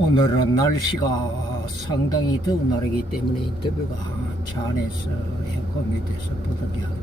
오늘은 날씨가 상당히 더운 날이기 때문에 인터뷰가 차 안에서 에어컨 밑에서 부득이 하고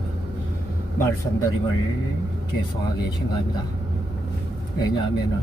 말씀드림을 죄송하게 생각합니다. 왜냐하면은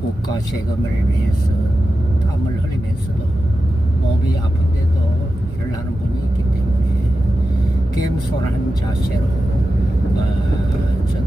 국가 세금을 위해서 땀을 흘리면서도 몸이 아픈데도 일을 하는 분이 있기 때문에 겸손한 자세로 어, 저도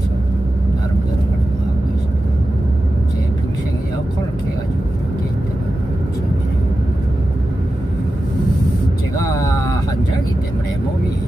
좀 나름대로 활동하고 있습니다. 제 평생에 에어컨을 켜가지고 이렇게 있다는 처음이에요. 제가 환자이기 때문에 몸이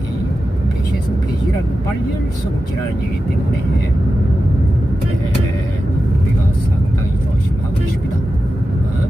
폐쇄성 폐질환 발열성 질환이기 때문에 에, 우리가 상당히 조심하고 있습니다. 어?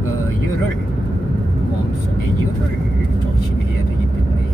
그 열을 몸속의 열을 조심해야 되기 때문에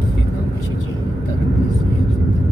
그걸 기억한 것이지 다른 데서 없습니다.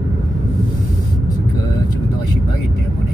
그 정도가 심하기 때문에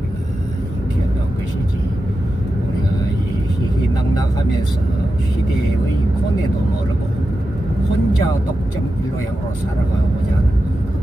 우리가 기억한 것이지 우리가 이 희희낙낙하면서 시대의 고뇌도 모르고 혼자 독점 일로향으로 살아가고자 하는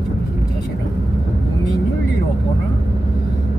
이 정신 자세는 국민 윤리로 보나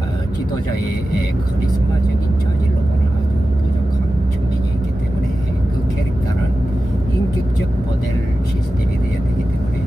어, 지도자의 카리스마적인 자질로 보나 아주 부족한 측면이 있기 때문에 그 캐릭터는 인격적 모델 시스템이 되어야 되기 때문에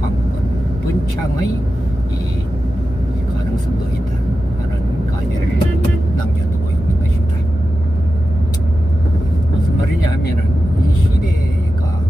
한국은 번창의 이 가능성도 있다 하는 가설을 남겨두고 있는 것입니다. 무슨 말이냐 하면은 이 시대가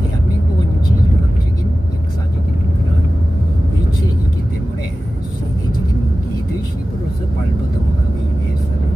대한민국은 지질학적인 역사적인 그런 위치에 있기 때문에 세계적인 리더십으로서 발버둥하기 위해서는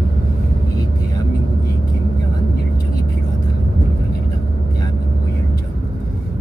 이 대한민국이 굉장한 열정이 필요하다 그런 겁니다. 대한민국 열정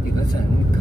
이것은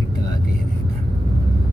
카리